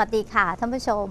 วัสดีค่ะท่านผู้ชม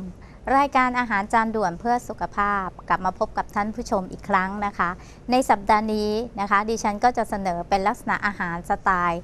รายการอาหารจานด่วนเพื่อสุขภาพ กลับมาพบกับท่านผู้ชมอีกครั้งนะคะ ในสัปดาห์นี้นะคะ ดิฉันก็จะเสนอเป็นลักษณะอาหารสไตล์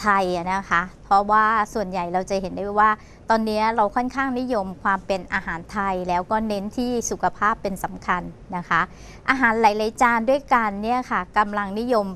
ไทยนะคะ เพราะว่าส่วนใหญ่เราจะเห็นได้ว่า ตอนนี้เราค่อนข้างนิยมความเป็นอาหารไทย แล้วก็เน้นที่สุขภาพเป็นสำคัญนะคะ อาหารหลายๆจานด้วยกันเนี่ยค่ะกำลังนิยม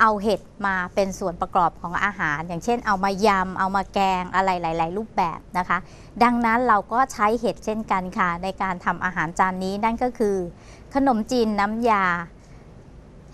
เอาเห็ดมาเป็นส่วนประกอบของอาหาร อย่างเช่น เอามายำเอามาแกงอะไรหลาย ๆ รูปแบบนะคะ ดังนั้นเราก็ใช้เห็ดเช่นกันค่ะ ในการทำอาหารจานนี้นั่นก็คือ ขนมจีนน้ำยา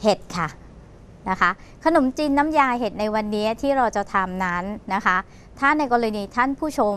เห็ดค่ะนะคะขนมจีนน้ำยาเห็ดในวันนี้ที่เราจะทำนั้นนะคะ ถ้าในกรณีท่านผู้ชม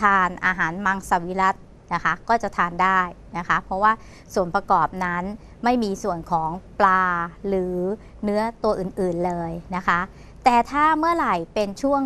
ทานอาหารมังสวิรัต นะคะก็จะทานได้นะคะ เพราะว่าส่วนประกอบนั้นไม่มีส่วนของปลาหรือเนื้อตัวอื่นๆเลยนะคะ แต่ถ้าเมื่อไหร่เป็นช่วง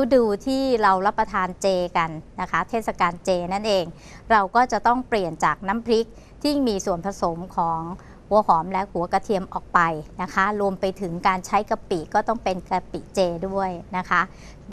ฤดูที่เรารับประทานเจกันนะคะ เทศกาลเจนั่นเอง เราก็จะต้องเปลี่ยนจากน้ำพริกที่มีส่วนผสมของหัวหอมและหัวกระเทียมออกไปนะคะ รวมไปถึงการใช้กะปิก็ต้องเป็นกะปิเจด้วยนะคะ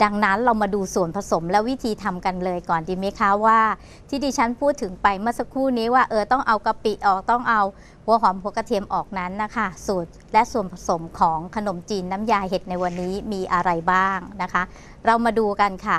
ดังนั้นเรามาดูส่วนผสมและวิธีทำกันเลยก่อนดีไหมคะว่า ที่ดิฉันพูดถึงไปเมื่อสักครู่นี้ว่าเออต้องเอากะปิออกต้องเอาหัวหอมหัวกระเทียมออกนั้นนะคะ สูตรและส่วนผสมของขนมจีนน้ำยาเห็ดในวันนี้มีอะไรบ้างนะคะ เรามาดูกันค่ะ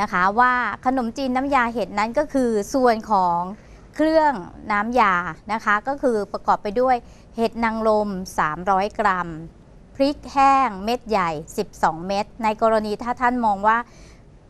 นะคะว่าขนมจีนน้ำยาเห็ดนั้นก็คือส่วนของเครื่องน้ำยานะคะ ก็คือประกอบไปด้วยเห็ดนางรม300 กรัม พริกแห้งเม็ดใหญ่ 12 เม็ด ในกรณีถ้าท่านมองว่า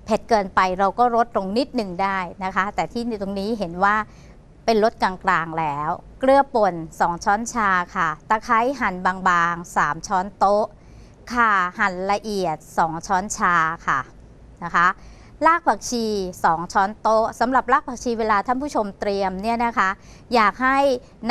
เผ็ดเกินไปเราก็ลดลงนิดหนึ่งได้นะคะ แต่ที่ตรงนี้เห็นว่าเป็นลดกลางๆแล้ว เกลือป่น 2 ช้อนชาค่ะ ตะไคร้หั่นบางๆ 3 ช้อนโต๊ะ ข่าหั่นละเอียด 2 ช้อนชาค่ะนะคะรากผักชี 2 ช้อนโต๊ะสำหรับรากผักชีเวลาท่านผู้ชมเตรียมเนี่ยนะคะ อยากให้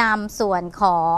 นำส่วนของ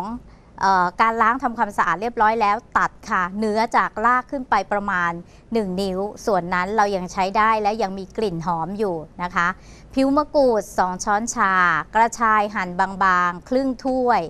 การล้างทำความสะอาดเรียบร้อยแล้วตัดค่ะ เนื้อจากรากขึ้นไปประมาณ 1 นิ้ว ส่วนนั้นเรายังใช้ได้และยังมีกลิ่นหอมอยู่นะคะ ผิวมะกรูด 2 ช้อนชา กระชายหั่นบางๆ ครึ่งถ้วย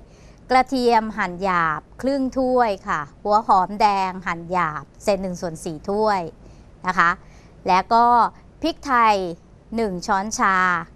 กระเทียมหั่นหยาบ ครึ่งถ้วยค่ะ หัวหอมแดงหั่นหยาบ เศษหนึ่งส่วนสี่ถ้วยนะคะ แล้วก็พริกไทย 1 ช้อนชา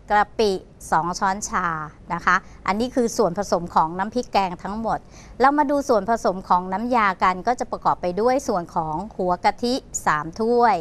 กระปิ 2 ช้อนชานะคะ อันนี้คือส่วนผสมของน้ำพริกแกงทั้งหมด เรามาดูส่วนผสมของน้ำยากันก็จะประกอบไปด้วยส่วนของหัวกะทิ 3 ถ้วย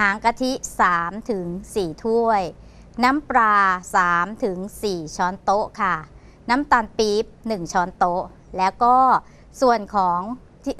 หางกะทิ3ถึง4ถ้วย น้ำปลา3ถึง4ช้อนโต๊ะค่ะ น้ำตาลปี๊บ1 ช้อนโต๊ะ แล้วก็ส่วนของ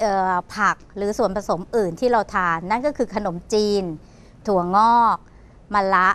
ออผักหรือส่วนผสมอื่นที่เราทาน นั่นก็คือขนมจีน ถั่วงอกมะละ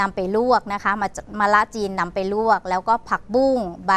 นำไปลวกนะคะมามะละจีนนำไปลวก แล้วก็ผักบุ้งใบ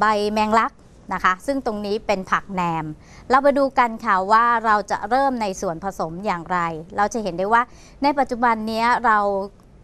ใบแมงลักนะคะซึ่งตรงนี้เป็นผักแหนม เราไปดูกันค่ะว่าเราจะเริ่มในส่วนผสมอย่างไร เราจะเห็นได้ว่าในปัจจุบันนี้เรา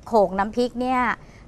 โขลกน้ำพริกเนี่ย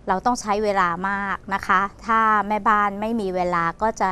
เราต้องใช้เวลามากนะคะ ถ้าแม่บ้านไม่มีเวลาก็จะ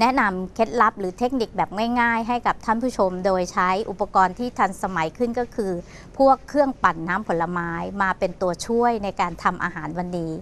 แนะนำเคล็ดลับหรือเทคนิคแบบง่าย ๆ ให้กับท่านผู้ชม โดยใช้อุปกรณ์ที่ทันสมัยขึ้นก็คือ พวกเครื่องปั่นน้ำผลไม้มาเป็นตัวช่วยในการทำอาหารวันนี้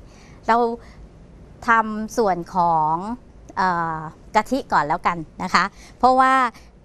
เราทำส่วนของออกะทิก่อนแล้วกันนะคะ เพราะว่า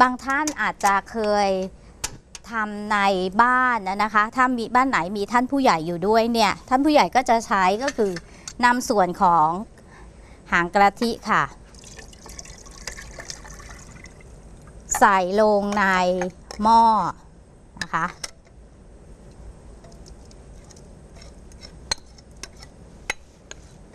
บางท่านอาจจะเคยทำในบ้านนะคะ ถ้ามีบ้านไหนมีท่านผู้ใหญ่อยู่ด้วยเนี่ย ท่านผู้ใหญ่ก็จะใช้ก็คือนำส่วนของหางกะทิค่ะ ใส่ลงในหม้อนะคะ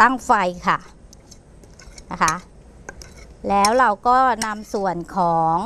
ตั้งไฟค่ะนะคะ แล้วเราก็นำส่วนของ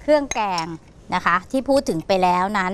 เครื่องแกงนะคะ ที่พูดถึงไปแล้วนั้น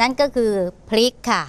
นั่นก็คือพริกค่ะ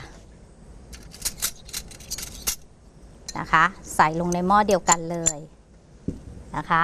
นะคะ ใส่ลงในหม้อเดียวกันเลย นะคะ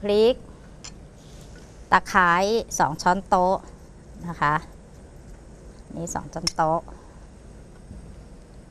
พริก ตะไคร้สองช้อนโต๊ะนะคะนี่สองช้อนโต๊ะ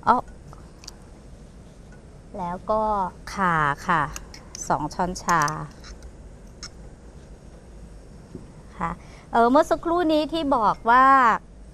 อ๋อแล้วก็ข่าค่ะสองช้อนชาค่ะเออเมื่อสักครู่นี้ที่บอกว่า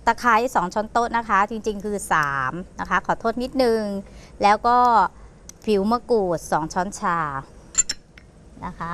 ตะไคร้สองช้อนโต๊ะนะคะ จริงๆคือ3นะคะขอโทษนิดนึง แล้วก็ผิวมะกรูด 2 ช้อนชา นะคะ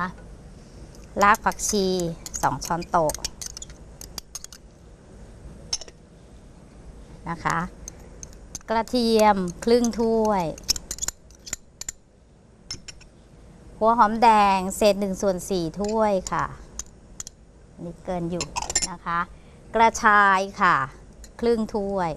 รากผักชี 2 ช้อนโต๊ะนะคะ กระเทียมครึ่งถ้วย หัวหอมแดงเศษ1ส่วน4ถ้วยค่ะนี่เกินอยู่นะคะ กระชายค่ะ ครึ่งถ้วย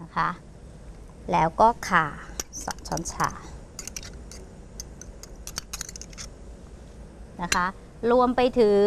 นะคะ แล้วก็ข่าสองช้อนชานะคะ รวมไปถึง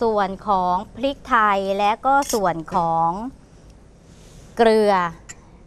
ส่วนของพริกไทยและก็ส่วนของเกลือ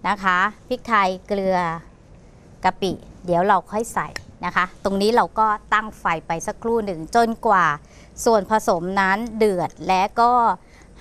นะคะพริกไทยเกลือกะปิ เดี๋ยวเราค่อยใส่นะคะ ตรงนี้เราก็ตั้งไฟไปสักครู่หนึ่งจนกว่า ส่วนผสมนั้นเดือดและก็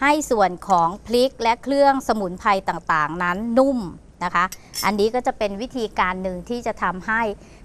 ให้ส่วนของพริกและเครื่องสมุนไพรต่างๆ นั้นนุ่มนะคะ อันนี้ก็จะเป็นวิธีการหนึ่งที่จะทำให้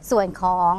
ส่วนของ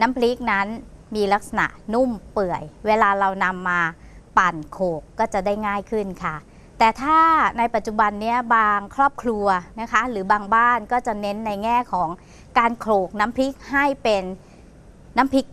น้ำพริกนั้นมีลักษณะนุ่มเปื่อย เวลาเรานำมาปั่นโขกก็จะได้ง่ายขึ้นค่ะ แต่ถ้าในปัจจุบันนี้บางครอบครัวนะคะ หรือบางบ้านก็จะเน้นในแง่ของการโขลกน้ำพริกให้เป็นน้ำพริก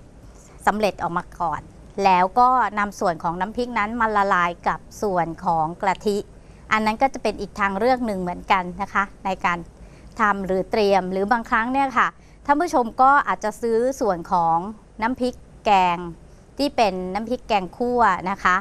สำเร็จออกมาก่อน แล้วก็นำส่วนของน้ำพริกนั้นมาละลายกับส่วนของกะทิ อันนั้นก็จะเป็นอีกทางเลือกหนึ่งเหมือนกันนะคะ ในการทำหรือเตรียมหรือบางครั้งเนี่ยค่ะท่านผู้ชมก็อาจจะซื้อส่วนของน้ำพริกแกงที่เป็นน้ำพริกแกงคั่วนะคะ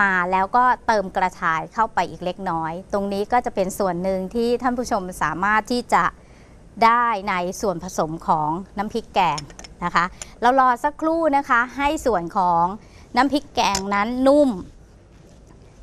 มาแล้วก็เติมกระชายเข้าไปอีกเล็กน้อย ตรงนี้ก็จะเป็นส่วนหนึ่งที่ท่านผู้ชมสามารถที่จะ ได้ในส่วนผสมของน้ำพริกแกงนะคะ เรารอสักครู่นะคะให้ส่วนของน้ำพริกแกงนั้นนุ่ม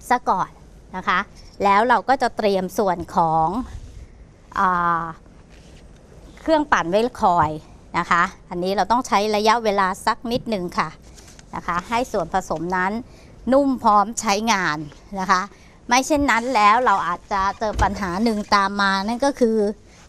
ซะก่อนนะคะ แล้วเราก็จะเตรียมส่วนของอเครื่องปั่นไว้คอยนะคะ อันนี้เราต้องใช้ระยะเวลาสักนิดหนึ่งค่ะนะคะ ให้ส่วนผสมนั้นนุ่มพร้อมใช้งานนะคะ ไม่เช่นนั้นแล้วเราอาจจะเจอปัญหาหนึ่งตามมานั่นก็คือ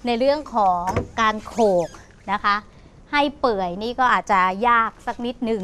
ในเรื่องของการโขกนะคะ ให้เปื่อยนี่ก็อาจจะยากสักนิดหนึ่ง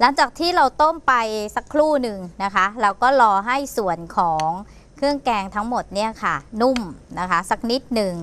หลังจากที่เราต้มไปสักครู่หนึ่งนะคะ เราก็รอให้ส่วนของเครื่องแกงทั้งหมดเนี่ยค่ะ นุ่มนะคะ สักนิดหนึ่ง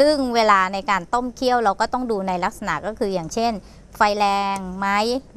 ซึ่งเวลาในการต้มเคี่ยวเราก็ต้องดูในลักษณะก็คืออย่างเช่น ไฟแรงไหม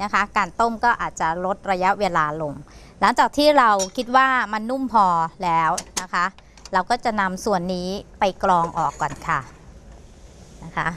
นะคะ การต้มก็อาจจะลดระยะเวลาลง หลังจากที่เราคิดว่ามันนุ่มพอแล้วนะคะ เราก็จะนำส่วนนี้ไปกรองออกก่อนค่ะนะคะ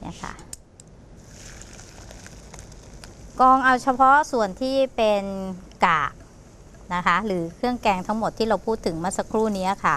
เนี่ยค่ะกรองเอาเฉพาะส่วนที่เป็นกากนะคะหรือเครื่องแกงทั้งหมดที่เราพูดถึงเมื่อสักครู่นี้ค่ะ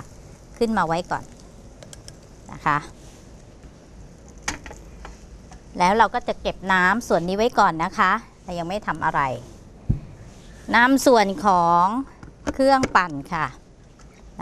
ขึ้นมาไว้ก่อนนะคะ แล้วเราก็จะเก็บน้ำส่วนนี้ไว้ก่อนนะคะแต่ยังไม่ทำอะไร น้ำส่วนของเครื่องปั่นค่ะ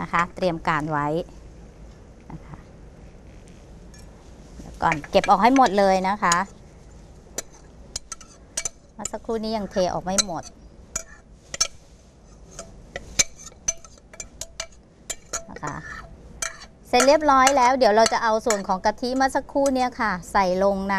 นะคะ เตรียมการไว้นะคะก่อนเก็บออกให้หมดเลยนะคะเมื่อสักครู่นี้ยังเทออกไม่หมด นะคะเสร็จเรียบร้อยแล้วเดี๋ยวเราจะเอาส่วนของกะทิเมื่อสักครู่เนี่ยค่ะ ใส่ลงใน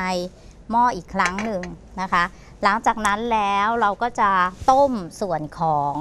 หม้ออีกครั้งหนึ่งนะคะ หลังจากนั้นแล้วเราก็จะต้มส่วนของ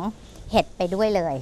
เห็ดไปด้วยเลย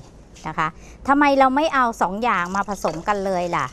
นะคะทำไมเราไม่เอาสองอย่างมาผสมกันเลยล่ะ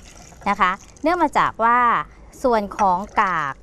นะคะ เนื่องมาจากว่าส่วนของกาก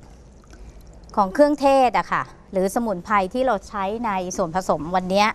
ของเครื่องเทศอะค่ะหรือสมุนไพรที่เราใช้ในส่วนผสมวันนี้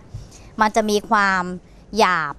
มันจะมีความหยาบ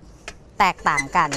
แตกต่างกัน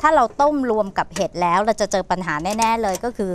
ถ้าเราต้มรวมกับเห็ดแล้วเราจะเจอปัญหาแน่ๆเลยก็คือ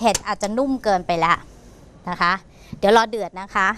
เห็ดอาจจะนุ่มเกินไปแล้วนะคะ เดี๋ยวรอเดือดนะคะ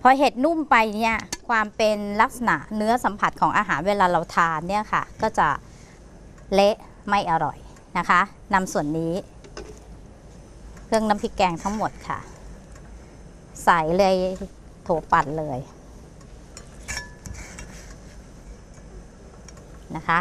พอเห็ดนุ่มไปเนี่ยความเป็นลักษณะเนื้อสัมผัสของอาหารเวลาเราทานเนี่ยค่ะ ก็จะเละไม่อร่อยนะคะนำส่วนนี้ เครื่องน้ำพริกแกงทั้งหมดค่ะ ใส่เลยโถปั่นเลยนะคะ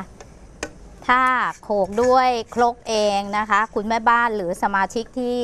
ถ้าโขกด้วยครกเองนะคะ คุณแม่บ้านหรือสมาชิกที่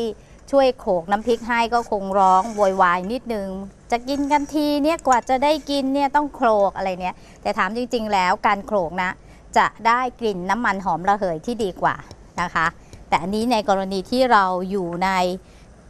ช่วยโขกน้ำพริกให้ก็คงร้องโวยวายนิดนึง จะกินกันทีเนี่ยกว่าจะได้กินเนี่ยต้องโขลกอะไรเนี่ย แต่ถามจริง ๆ แล้วการโขลกนะ จะได้กลิ่นน้ำมันหอมระเหยที่ดีกว่านะคะ แต่อันนี้ในกรณีที่เราอยู่ใน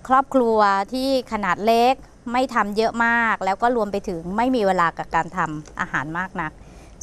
ครอบครัวที่ขนาดเล็กไม่ทำเยอะมาก แล้วก็รวมไปถึงไม่มีเวลากับการทำอาหารมากนัก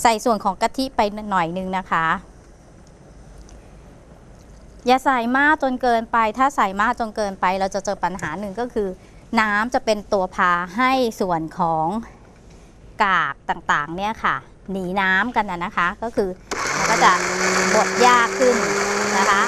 ใส่ส่วนของกะทิไปหน่อยนึงนะคะ อย่าใส่มากจนเกินไป ถ้าใส่มากจนเกินไป เราจะเจอปัญหาหนึ่งก็คือ น้ำจะเป็นตัวพาให้ส่วนของกากต่างๆเนี่ยค่ะ หนีน้ำกันนะนะคะ ก็คือมันก็จะบดยากขึ้นนะคะ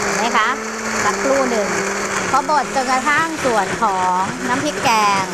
เห็นไหมคะสักครู่หนึ่งพอบดจนกระทั่งส่วนของน้ำพริกแกง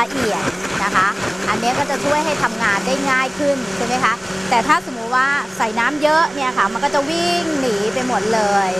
ละเอียดนะคะ อันนี้ก็จะช่วยให้ทำงานได้ง่ายขึ้นใช่ไหมคะ แต่ถ้าสมมุติว่าใส่น้ำเยอะเนี่ยค่ะ มันก็จะวิ่งหนีไปหมดเลย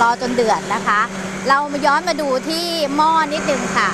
รอจนเดือดนะคะ เรามาย้อนมาดูที่หม้อนิดนึงค่ะ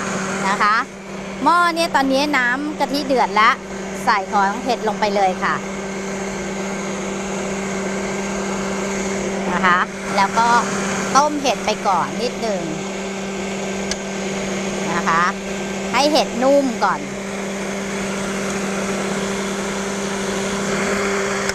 นะคะ หม้อเนี่ยตอนนี้น้ำกะทิเดือดแล้ว ใส่ของเห็ดลงไปเลยค่ะนะคะ แล้วก็ต้มเห็ดไปก่อนนิดหนึ่งนะคะ ให้เห็ดนุ่มก่อน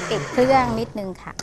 ปิดเครื่องนิดนึงค่ะ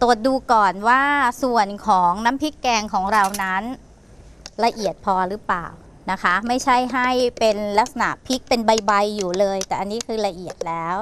ตรวจดูก่อนว่าส่วนของน้ำพริกแกงของเรานั้น ละเอียดพอหรือเปล่านะคะ ไม่ใช่ให้เป็นลักษณะพริกเป็นใบๆอยู่เลย แต่อันนี้คือละเอียดแล้ว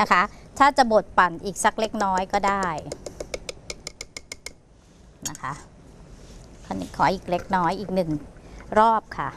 นะคะ ถ้าจะบดปั่นอีกสักเล็กน้อยก็ได้นะคะขออีกเล็กน้อยอีกหนึ่งรอบค่ะ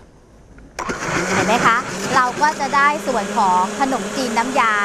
เห็นไหมคะ เราก็จะได้ส่วนของขนมจีนน้ำยา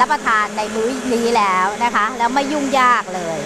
รับประทานในมื้อนี้แล้วนะคะ แล้วไม่ยุ่งยากเลย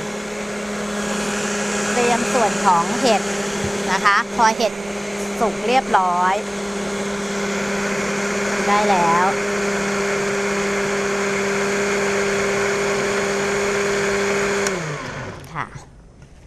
เตรียมส่วนของเห็ดนะคะ พอเห็ดสุกเรียบร้อย ได้แล้วค่ะ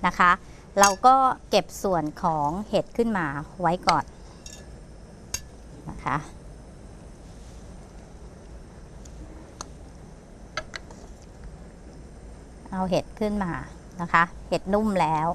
นะคะ เราก็เก็บส่วนของเห็ดขึ้นมาไว้ก่อน นะคะ เอาเห็ดขึ้นมานะคะ เห็ดนุ่มแล้ว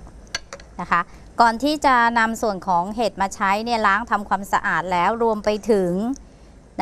นะคะ ก่อนที่จะนำส่วนของเห็ดมาใช้เนี่ยล้างทำความสะอาดแล้วรวมไปถึง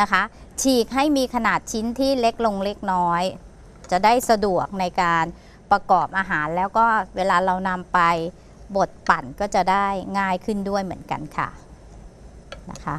นะคะ ฉีกให้มีขนาดชิ้นที่เล็กลงเล็กน้อย จะได้สะดวกในการประกอบอาหารแล้วก็เวลาเรานำไปบดปั่นก็จะได้ง่ายขึ้นด้วยเหมือนกันค่ะนะคะ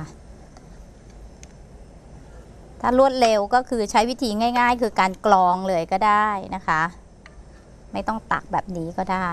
ถ้ารวดเร็วก็คือใช้วิธีง่าย ๆ คือการกรองเลยก็ได้นะคะ ไม่ต้องตักแบบนี้ก็ได้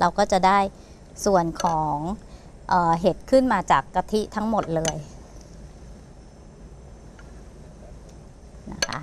เราก็จะได้ส่วนของเออเห็ดขึ้นมาจากกะทิทั้งหมดเลยนะคะ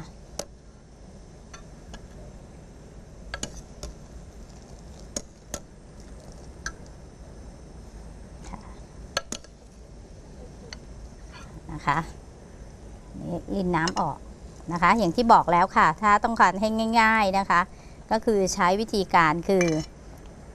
นะคะ รินน้ำออกนะคะ อย่างที่บอกแล้วค่ะ ถ้าต้องการให้ง่าย ๆนะคะ ก็คือใช้วิธีการคือ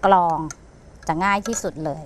กรองจะง่ายที่สุดเลย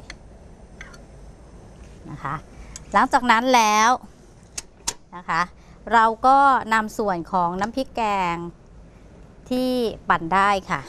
นะคะ หลังจากนั้นแล้วนะคะ เราก็นำส่วนของน้ำพริกแกงที่ปั่นได้ค่ะ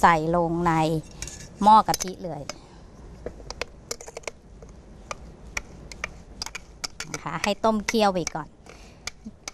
ใส่ลงในหม้อกะทิเลยนะคะให้ต้มเคี่ยวไปก่อน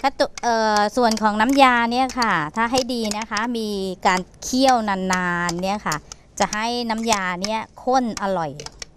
ก็ตุเอ่อส่วนของน้ำยาเนี่ยค่ะ ถ้าให้ดีนะคะมีการเคี่ยวนานๆเนี่ยค่ะ จะให้น้ำยาเนี่ยข้นอร่อย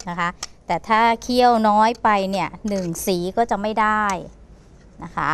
นะคะ แต่ถ้าเคี่ยวน้อยไปเนี่ยหนึ่งสีก็จะไม่ได้นะคะ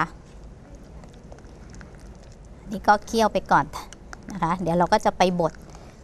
นี่ก็เคี่ยวไปก่อนนะคะ เดี๋ยวเราก็จะไปบด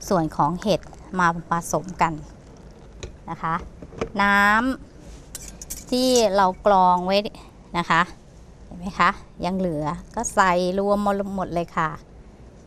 ส่วนของเห็ดมาผสมกันนะคะ น้ำที่เรากรองไว้นะคะ เห็นไหมคะ ยังเหลือก็ใส่รวมหมดเลยค่ะ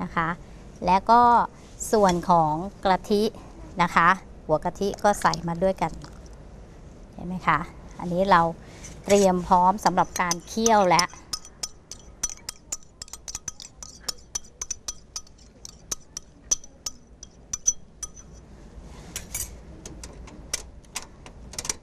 นะคะ แล้วก็ส่วนของกะทินะคะ หัวกะทิก็ใส่มาด้วยกันเห็นไหมคะอันนี้เราเตรียมพร้อมสำหรับการเคี่ยวแล้ว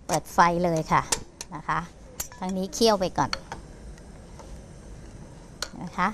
เปิดไฟเลยค่ะนะคะทั้งนี้เคี่ยวไปก่อน นะคะ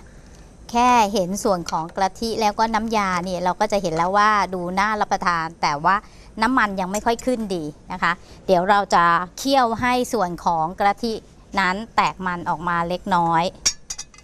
แค่เห็นส่วนของกะทิแล้วก็น้ำยาเนี่ยเราก็จะเห็นแล้วว่าดูน่ารับประทาน แต่ว่าน้ำมันยังไม่ค่อยขึ้นดีนะคะ เดี๋ยวเราจะเคี่ยวให้ส่วนของกะทินั้นแตกมันออกมาเล็กน้อย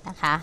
นะคะ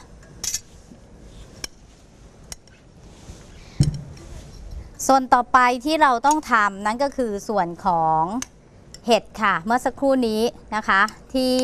ส่วนต่อไปที่เราต้องทำนั่นก็คือส่วนของเห็ดค่ะ เมื่อสักครู่นี้นะคะ ที่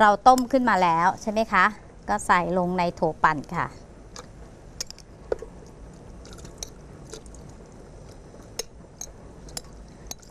เราต้มขึ้นมาแล้วใช่ไหมคะ ก็ใส่ลงในโถปั่นค่ะ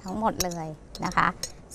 ทั้งหมดเลยนะคะ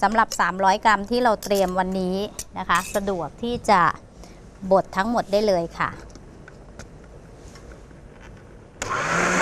สำหรับ 300 กรัมที่เราเตรียมวันนี้นะคะ สะดวกที่จะบดทั้งหมดได้เลยค่ะ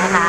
นะคะ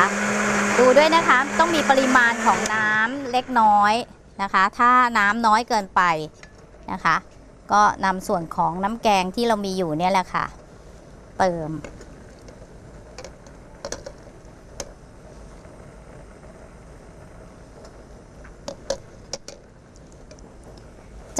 ดูด้วยนะคะต้องมีปริมาณของน้ำเล็กน้อยนะคะ ถ้าน้ำน้อยเกินไปนะคะ ก็นำส่วนของน้ำแกงที่เรามีอยู่เนี่ยแหละค่ะ เติม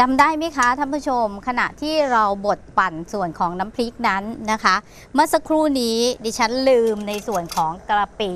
จำได้ไหมคะท่านผู้ชม ขณะที่เราบดปั่นส่วนของน้ำพริกนั้นนะคะ เมื่อสักครู่นี้ดิฉันลืมในส่วนของกระปิ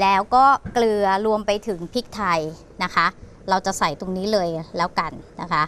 แล้วก็เกลือรวมไปถึงพริกไทยนะคะ เราจะใส่ตรงนี้เลยแล้วกันนะคะ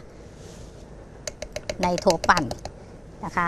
ในโถปั่นนะคะ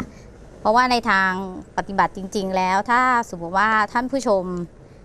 เพราะว่าในทางปฏิบัติจริง ๆ แล้วถ้าสมมติว่าท่านผู้ชม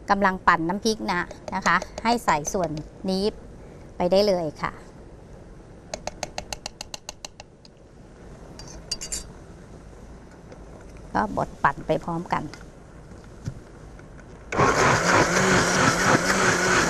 กำลังปั่นน้ำพริกนะนะคะ ให้ใส่ส่วนนี้ไปได้เลยค่ะก็บดปั่นไปพร้อมกัน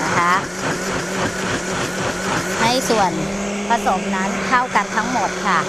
นะคะให้ส่วนผสมนั้นเข้ากันทั้งหมดค่ะ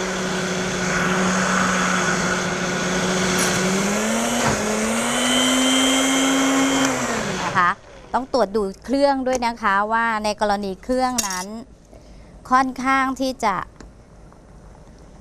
ต้องตรวจดูเครื่องด้วยนะคะว่าในกรณีเครื่องนั้น ค่อนข้างที่จะ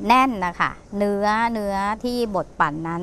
แน่นนะคะ เนื้อเนื้อที่บดปั่นนั้น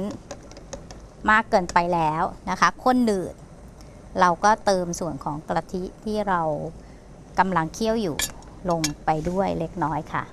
มากเกินไปแล้วนะคะข้นหนืด เราก็เติมส่วนของกะทิที่เรากำลังเคี่ยวอยู่ลงไปด้วยเล็กน้อยค่ะ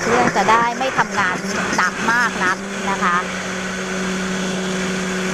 เครื่องจะได้ไม่ทำงานหนักมากนักนะคะ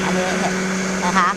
อันนี้เนี่ยนะคะ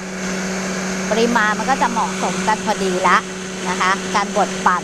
ปริมาณมันก็จะเหมาะสมกันพอดีละนะคะ การบดปั่น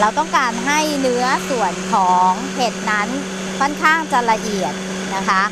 เราต้องการให้เนื้อส่วนของเห็ดนั้นค่อนข้างจะละเอียดนะคะ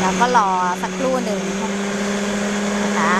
แล้วก็รอสักครู่หนึ่งนะคะ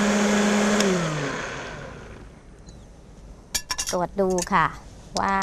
ตรวจดูค่ะว่า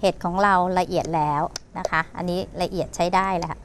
เห็ดของเราละเอียดแล้วนะคะ อันนี้ละเอียดใช้ได้แล้ว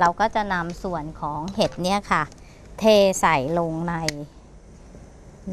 เราก็จะนำส่วนของเห็ดเนี่ยค่ะ เทใส่ลงใน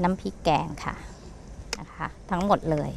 น้ำพริกแกงค่ะนะคะทั้งหมดเลย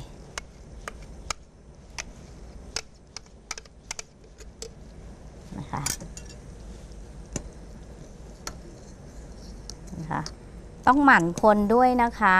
นะคะนะคะต้องหมั่นคนด้วยนะคะ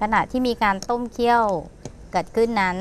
ขณะที่มีการต้มเคี่ยวเกิดขึ้นนั้น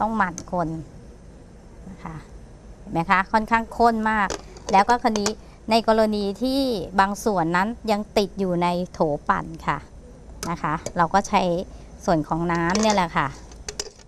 ต้องหมั่นคนนะคะเห็นไหมคะค่อนข้างข้นมาก แล้วก็คนนี้ ในกรณีที่บางส่วนนั้นยังติดอยู่ในโถปั่นค่ะนะคะ เราก็ใช้ส่วนของน้ำเนี่ยแหละค่ะ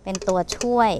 เป็นตัวช่วย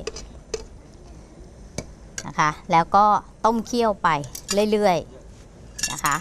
นะคะ แล้วก็ต้มเคี่ยวไปเรื่อยๆนะคะ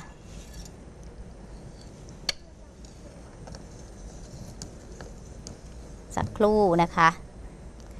สักครู่นะคะ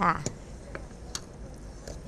ค่ะ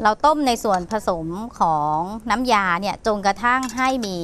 เราต้มในส่วนผสมของน้ำยาเนี่ยจนกระทั่งให้มี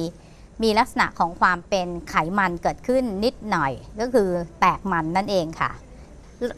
มีลักษณะของความเป็นไขมันเกิดขึ้นนิดหน่อย ก็คือแตกมันนั่นเองค่ะ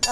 เ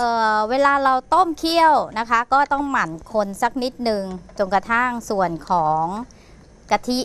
เวลาเราต้มเคี่ยวนะคะ ก็ต้องหมั่นคนสักนิดนึงจนกระทั่งส่วนของกะทิ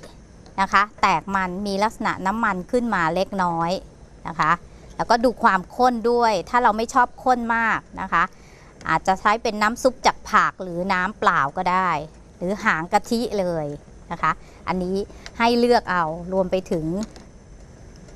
นะคะ แตกมันมีลักษณะน้ำมันขึ้นมาเล็กน้อยนะคะ แล้วก็ดูความข้นด้วยถ้าเราไม่ชอบข้นมากนะคะ อาจจะใช้เป็นน้ำซุปจากผักหรือน้ำเปล่าก็ได้ หรือหางกะทิเลยนะคะ อันนี้ให้เลือกเอารวมไปถึง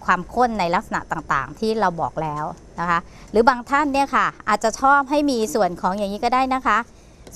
ความข้นในลักษณะต่างๆ ที่เราบอกแล้วนะคะ หรือบางท่านเนี่ยค่ะ อาจจะชอบให้มีส่วนของอย่างนี้ก็ได้นะคะ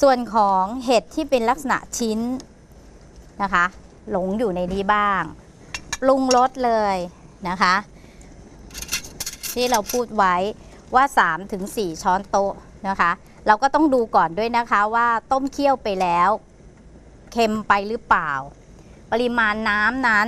ส่วนของเห็ดที่เป็นลักษณะชิ้นนะคะ หลงอยู่ในนี้บ้างปรุงรสเลยนะคะ ที่เราพูดไว้ว่า 3-4 ช้อนโต๊ะ นะคะ เราก็ต้องดูก่อนด้วยนะคะว่าต้มเคี่ยวไปแล้วเค็มไปหรือเปล่า ปริมาณน้ำนั้น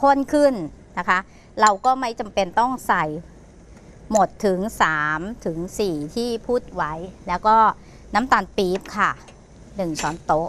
ข้นขึ้นนะคะ เราก็ไม่จำเป็นต้องใส่หมดถึง3ถึง4ที่พูดไว้ แล้วก็น้ำตาลปี๊บค่ะ 1 ช้อนโต๊ะ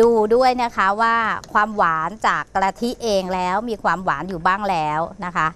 ดูด้วยนะคะว่าความหวานจากกะทิเองแล้วมีความหวานอยู่บ้างแล้วนะคะ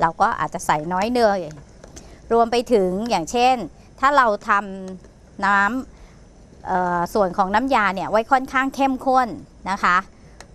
เราก็อาจจะใส่น้อยเนยรวมไปถึงอย่างเช่น ถ้าเราทำน้ำส่วนของน้ำยาเนี่ยไว้ค่อนข้างเข้มข้นนะคะ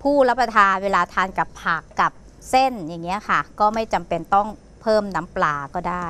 ผู้รับประทานเวลาทานกับผักกับเส้นอย่างเงี้ยค่ะ ก็ไม่จำเป็นต้องเพิ่มน้ำปลาก็ได้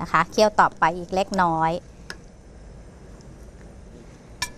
นะคะ เคี่ยวต่อไปอีกเล็กน้อย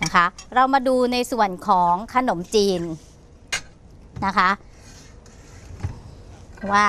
นะคะ เรามาดูในส่วนของขนมจีนนะคะ ว่า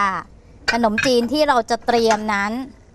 ขนมจีนที่เราจะเตรียมนั้น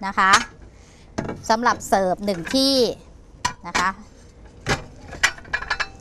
นะคะ สำหรับเสิร์ฟหนึ่งที่นะคะ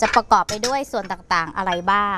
จะประกอบไปด้วยส่วนต่างๆอะไรบ้าง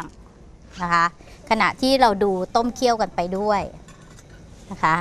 นะคะ ขณะที่เราดูต้มเคี่ยวกันไปด้วยนะคะ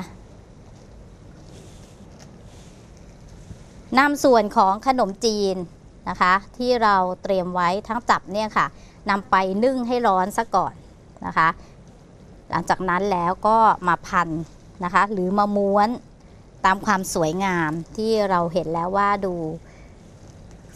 นำส่วนของขนมจีนนะคะ ที่เราเตรียมไว้ทั้งจับเนี่ยค่ะนำไปนึ่งให้ร้อนซะก่อนนะคะ หลังจากนั้นแล้วก็มาพันนะคะ หรือมาม้วน ตามความสวยงามที่เราเห็นแล้วว่าดู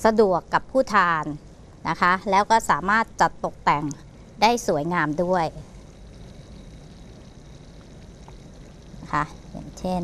สะดวกกับผู้ทานนะคะ แล้วก็สามารถจัดตกแต่งได้สวยงามด้วยนะคะอย่างเช่น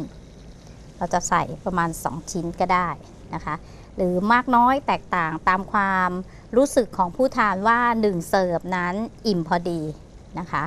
เราจะใส่ประมาณ 2 ชิ้นก็ได้นะคะ หรือมากน้อยแตกต่างตามความรู้สึกของผู้ทานว่า 1 เสิร์ฟนั้นอิ่มพอดีนะคะ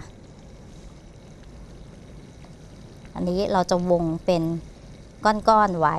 อันนี้เราจะวงเป็น ก้อนๆไว้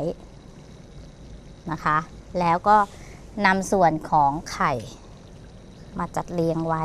นะคะ แล้วก็นำส่วนของไข่ มาจัดเรียงไว้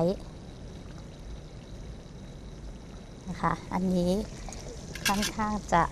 นะคะ อันนี้ค่อนข้างจะ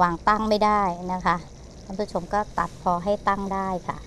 วางตั้งไม่ได้นะคะท่านผู้ชมก็ตัดพอให้ตั้งได้ค่ะ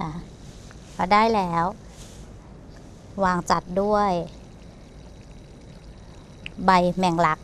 นะคะพอได้แล้ว วางจัดด้วย ใบแมงลัก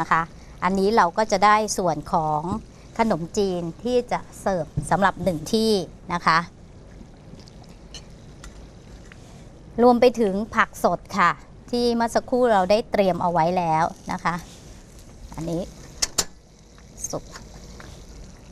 นะคะ อันนี้เราก็จะได้ส่วนของขนมจีนที่จะเสิร์ฟสำหรับหนึ่งที่นะคะ รวมไปถึงผักสดค่ะ ที่เมื่อสักครู่เราได้เตรียมเอาไว้แล้วนะคะ อันนี้สุก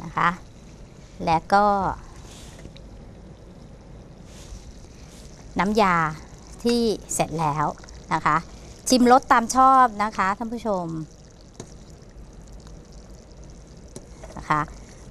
นะคะ และก็ น้ำยาที่เสร็จแล้วนะคะ ชิมรสตามชอบนะคะท่านผู้ชมนะคะ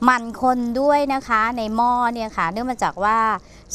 หมันคนด้วยนะคะในหม้อเนี่ยค่ะ เนื่องมาจากว่า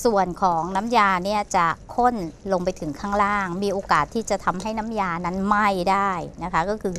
ส่วนของน้ำยาเนี่ยจะข้นลงไปถึงข้างล่าง มีโอกาสที่จะทำให้น้ำยานั้นไหม้ได้นะคะ ก็คือ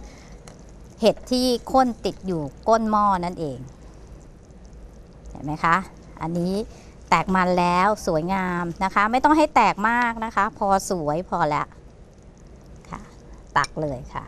เห็ดที่ข้นติดอยู่ก้นหม้อนั่นเอง เห็นไหมคะ อันนี้ แตกมันแล้วสวยงามนะคะ ไม่ต้องให้แตกมากนะคะ พอสวยพอแล้วค่ะ ตักเลยค่ะ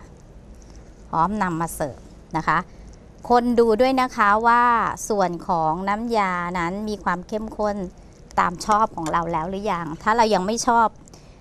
พร้อมนำมาเสิร์ฟนะคะ คนดูด้วยนะคะว่าส่วนของน้ำยานั้นมีความเข้มข้นตามชอบของเราแล้วหรือยัง ถ้าเรายังไม่ชอบ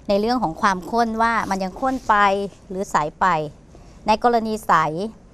ในเรื่องของความข้นว่ามันยังข้นไปหรือใสไป ในกรณีใส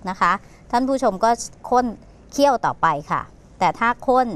นะคะ ท่านผู้ชมก็ข้นเคี่ยวต่อไปค่ะ แต่ถ้าข้น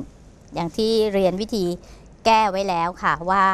อย่างที่เรียนวิธีแก้ไว้แล้วค่ะว่า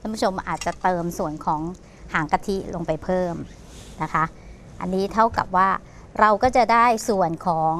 ท่านผู้ชมอาจจะเติมส่วนของหางกะทิลงไปเพิ่มนะคะ อันนี้เท่ากับว่าเราก็จะได้ส่วนของ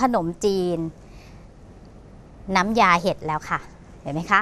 ขนมจีน น้ำยาเห็ดแล้วค่ะ เห็นไหมคะ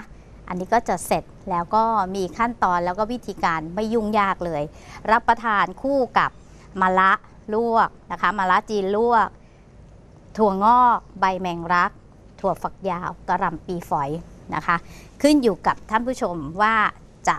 อันนี้ก็จะเสร็จแล้วก็มีขั้นตอนแล้วก็วิธีการไม่ยุ่งยากเลย รับประทานคู่กับมะระลวกนะคะมะระจีนลวก ถั่วงอก ใบแมงรัก ถั่วฝักยาวกระหลำปีฝอยนะคะ ขึ้นอยู่กับท่านผู้ชมว่าจะ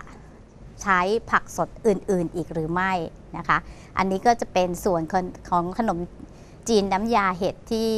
ใช้ผักสดอื่นๆอีกหรือไม่นะคะ อันนี้ก็จะเป็นส่วนของขนมจีนน้ำยาเห็ดที่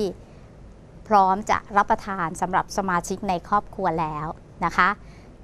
พร้อมจะรับประทานสำหรับสมาชิกในครอบครัวแล้วนะคะ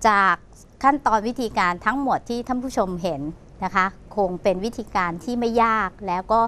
จากขั้นตอนวิธีการทั้งหมดที่ท่านผู้ชมเห็นนะคะ คงเป็นวิธีการที่ไม่ยากแล้วก็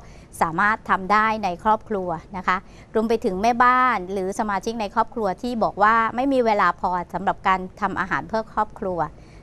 สามารถทำได้ในครอบครัวนะคะรวมไปถึงแม่บ้านหรือสมาชิกในครอบครัวที่บอกว่าไม่มีเวลาพอสำหรับการทำอาหารเพื่อครอบครัว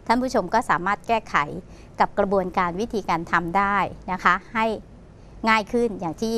ท่านผู้ชมก็สามารถแก้ไขกับกระบวนการวิธีการทำได้นะคะ ให้ง่ายขึ้นอย่างที่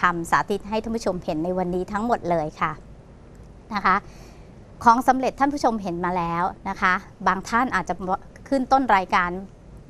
ทำสาธิตให้ท่านผู้ชมเห็นในวันนี้ทั้งหมดเลยค่ะนะคะของสำเร็จท่านผู้ชมเห็นมาแล้วนะคะ บางท่านอาจจะขึ้นต้นรายการ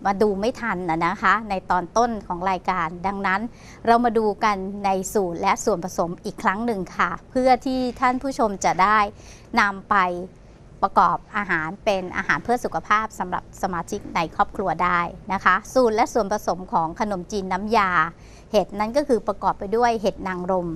มาดูไม่ทันนะคะ ในตอนต้นของรายการ ดังนั้นเรามาดูกันในสูตรและส่วนผสมอีกครั้งหนึ่งค่ะ เพื่อที่ท่านผู้ชมจะได้นำไปประกอบอาหารเป็นอาหารเพื่อสุขภาพสำหรับสมาชิกในครอบครัวได้นะคะ สูตรและส่วนผสมของขนมจีนน้ำยา เห็ดนั้นก็คือประกอบไปด้วยเห็ดนางรม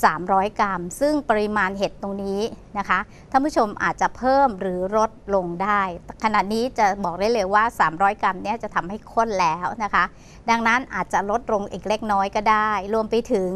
300 กรัม ซึ่งปริมาณเห็ดตรงนี้นะคะท่านผู้ชมอาจจะเพิ่มหรือลดลงได้ ขณะนี้จะบอกได้เลยว่า 300 กรัมเนี่ยจะทำให้ข้นแล้วนะคะ ดังนั้นอาจจะลดลงอีกเล็กน้อยก็ได้ รวมไปถึง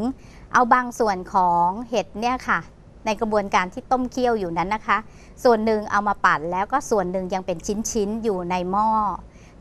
เอาบางส่วนของเห็ดเนี่ยค่ะ ในกระบวนการที่ต้มเคี่ยวอยู่นั้นนะคะ ส่วนหนึ่งเอามาปั่นแล้วก็ส่วนหนึ่งยังเป็นชิ้นๆอยู่ในหม้อ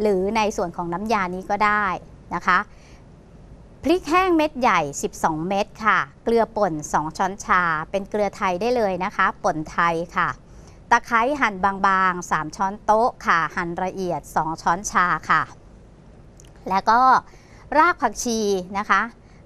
หรือในส่วนของน้ำยานี้ก็ได้นะคะ พริกแห้งเม็ดใหญ่ 12 เม็ดค่ะ เกลือป่น 2 ช้อนชา เป็นเกลือไทยได้เลยนะคะ ป่นไทยค่ะ ตะไคร้หั่นบางๆ 3 ช้อนโต๊ะค่ะ หั่นละเอียด 2 ช้อนชาค่ะ แล้วก็รากผักชีนะคะ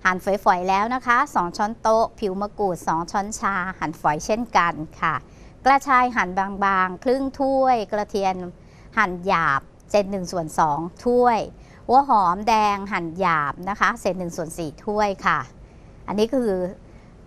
หั่นฝอยๆแล้วนะคะ 2 ช้อนโต๊ะ ผิวมะกรูด 2 ช้อนชา หั่นฝอยเช่นกันค่ะ กระชายหั่นบางๆ ครึ่งถ้วย กระเทียมหั่นหยาบเศษ1ส่วน2ถ้วย หัวหอมแดงหั่นหยาบนะคะเศษ1ส่วน4ถ้วยค่ะ อันนี้คือ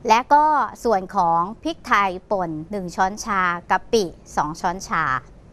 และก็ส่วนของพริกไทยป่น 1 ช้อนชากะปิ 2 ช้อนชา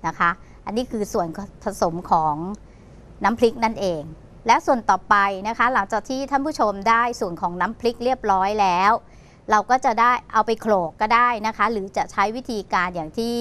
นะคะ อันนี้คือส่วนผสมของน้ำพริกนั่นเอง และส่วนต่อไปนะคะ หลังจากที่ท่านผู้ชมได้ส่วนของน้ำพริกเรียบร้อยแล้ว เราก็จะได้เอาไปโขลกก็ได้นะคะ หรือจะใช้วิธีการอย่างที่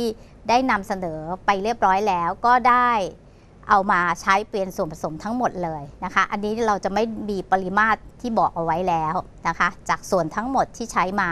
ได้นำเสนอไปเรียบร้อยแล้วก็ได้ เอามาใช้เป็นส่วนผสมทั้งหมดเลยนะคะ อันนี้เราจะไม่มีปริมาตรที่บอกเอาไว้แล้วนะคะ จากส่วนทั้งหมดที่ใช้มา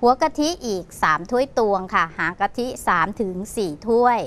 หัวกะทิอีก 3 ถ้วยตวงค่ะ หางกะทิ3ถึง4ถ้วย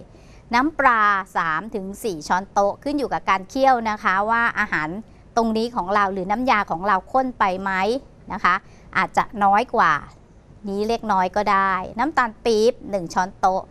น้ำปลา3ถึง4ช้อนโต๊ะขึ้นอยู่กับการเคี่ยวนะคะ ว่าอาหารตรงนี้ของเราหรือน้ำยาของเราข้นไปไหมนะคะ อาจจะน้อยกว่านี้เล็กน้อยก็ได้ น้ำตาลปี๊บ1ช้อนโต๊ะ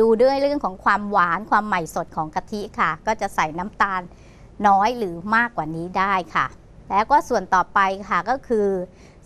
ดูด้วยเรื่องของความหวานความใหม่สดของกะทิค่ะ ก็จะใส่น้ำตาลน้อยหรือมากกว่านี้ได้ค่ะ แล้วก็ส่วนต่อไปค่ะก็คือ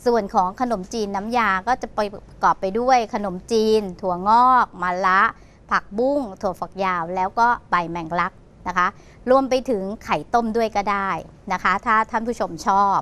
ส่วนของขนมจีนน้ำยาก็จะประกอบไปด้วยขนมจีน ถั่วงอกมะละ ผักบุ้ง ถั่วฝักยาว แล้วก็ใบแมงลักนะคะ รวมไปถึงไข่ต้มด้วยก็ได้นะคะ ถ้าท่านผู้ชมชอบ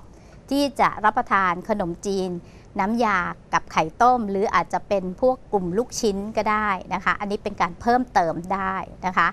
ที่จะรับประทานขนมจีน น้ำยากับไข่ต้ม หรืออาจจะเป็นพวกกลุ่มลูกชิ้นก็ได้นะคะ อันนี้เป็นการเพิ่มเติมได้นะคะ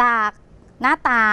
จากหน้าตา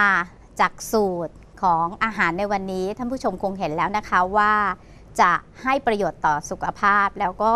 จากสูตรของอาหารในวันนี้ท่านผู้ชมคงเห็นแล้วนะคะว่าจะให้ประโยชน์ต่อสุขภาพแล้วก็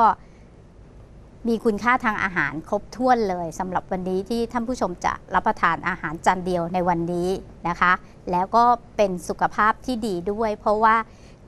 มีคุณค่าทางอาหารครบถ้วนเลยสำหรับวันนี้ที่ท่านผู้ชมจะรับประทานอาหารจานเดียวในวันนี้นะคะ แล้วก็เป็นสุขภาพที่ดีด้วย เพราะว่า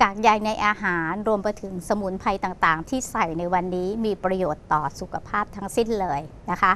กากใยในอาหารรวมไปถึงสมุนไพรต่างๆ ที่ใส่ในวันนี้มีประโยชน์ต่อสุขภาพทั้งสิ้นเลยนะคะ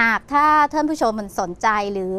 หากถ้าท่านผู้ชมมันสนใจหรือ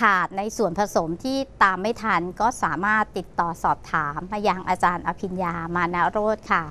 ขาดในส่วนผสมที่ตามไม่ทันก็สามารถติดต่อสอบถามมายังอาจารย์อภิญญามานาโรธค่ะ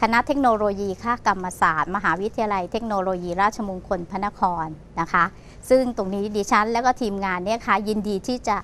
คณะเทคโนโลยีค่ากรรมศาสตร์ มหาวิทยาลัยเทคโนโลยีราชมงคลพระนครนะคะ ซึ่งตรงนี้ดิฉันและก็ทีมงานเนี่ยค่ะยินดีที่จะ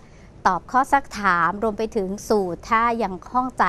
ตอบข้อซักถามรวมไปถึงสูตรถ้ายังข้องใจ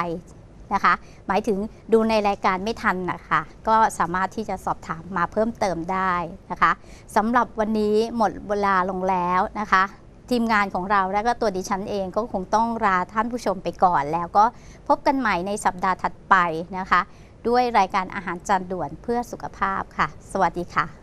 นะคะ หมายถึงดูในรายการไม่ทันนะคะ ก็สามารถที่จะสอบถามมาเพิ่มเติมได้นะคะสำหรับวันนี้หมดเวลาลงแล้วนะคะ ทีมงานของเราและก็ตัวดิฉันเองก็คงต้องลาท่านผู้ชมไปก่อน แล้วก็พบกันใหม่ในสัปดาห์ถัดไปนะคะ ด้วยรายการอาหารจานด่วนเพื่อสุขภาพค่ะ สวัสดีค่ะ